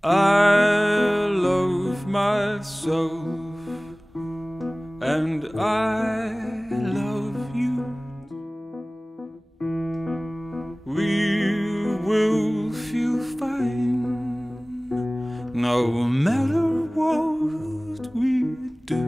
I love myself and I love you. We will feel fine no matter what we do.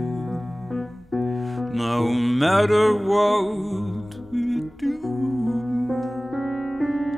No matter what we do.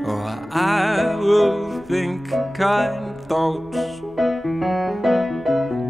Oh, I will think kind thoughts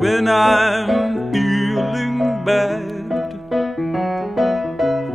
when I'm feeling bad.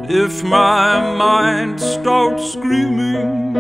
If my mind starts screaming,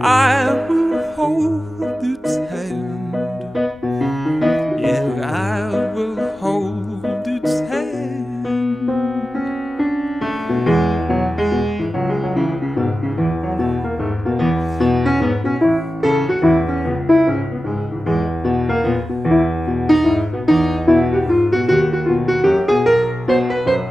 I will hold its hand.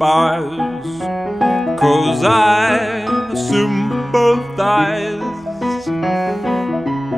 Spires Cause I sympathize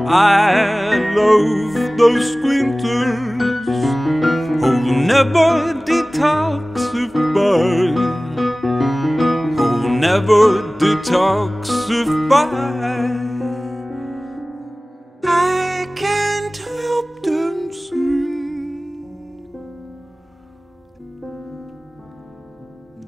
I love those squinters Who never detoxify Who never detoxify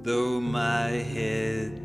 though my head's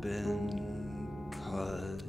been cut.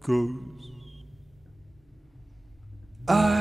Cause I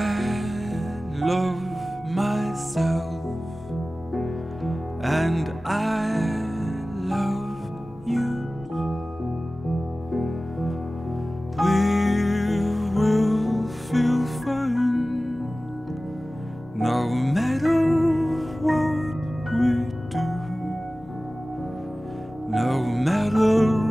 No matter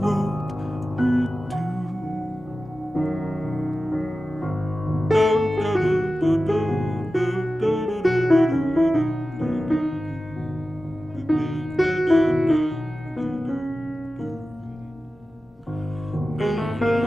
what we do.